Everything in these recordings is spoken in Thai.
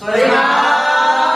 สวัสดีครั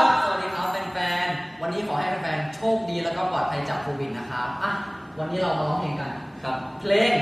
บ สวัสดีครับแฟนๆ วันนี้ขอให้แฟนๆ โชคดีแล้วก็ปลอดภัยจากโควิดนะครับ อะ วันนี้เรามาร้องเพลงกันกับเพลง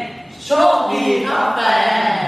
โชคดีครับแฟ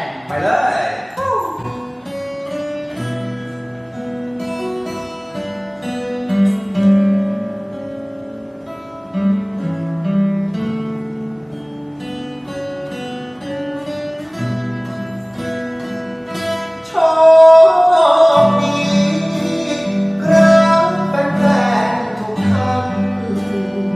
น ไปเลย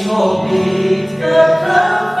โชคดีเถิดครับแฟ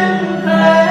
นเพลง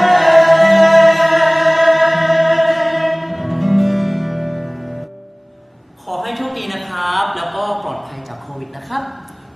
ขอให้โชคดีนะครับ แล้วก็ปลอดภัยจากโควิดนะครับ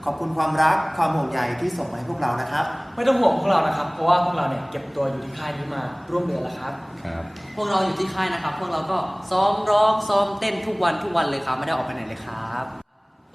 ขอบคุณความรักความห่วงใยที่ส่งมาให้พวกเรานะครับ ไม่ต้องห่วงพวกเรานะครับ เพราะว่าพวกเราเนี่ยเก็บตัวอยู่ที่ค่ายนี้มาร่วมเดือนแล้วครับ ครับ พวกเราอยู่ที่ค่ายนะครับ พวกเราก็ซ้อมร้องซ้อมเต้นทุกวันทุกวันเลยครับ ไม่ได้ออกไปไหนเลยครับ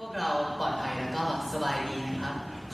พวกเราปลอดภัยแล้วก็สบายดีนะครับ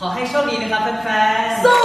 ขอให้โชคดีนะครับแฟนๆสู้